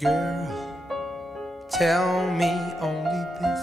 Girl, tell me only this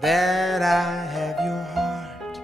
that I have your heart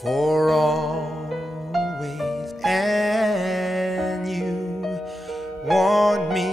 for always, and you want me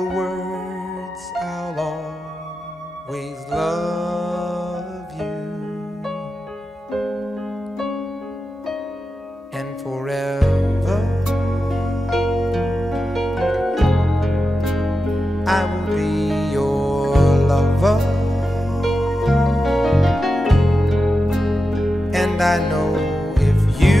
I know if you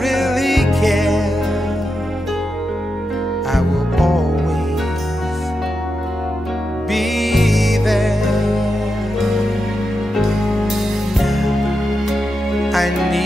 really care I will always be there. Now I need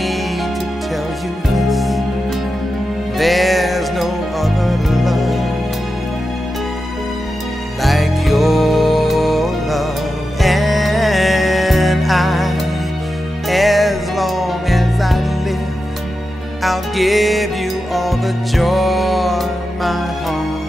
give you all the joy my heart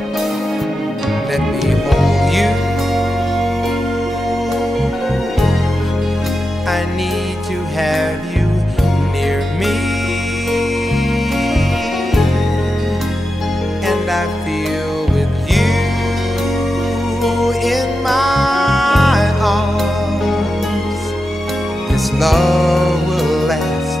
This love will last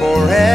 forever.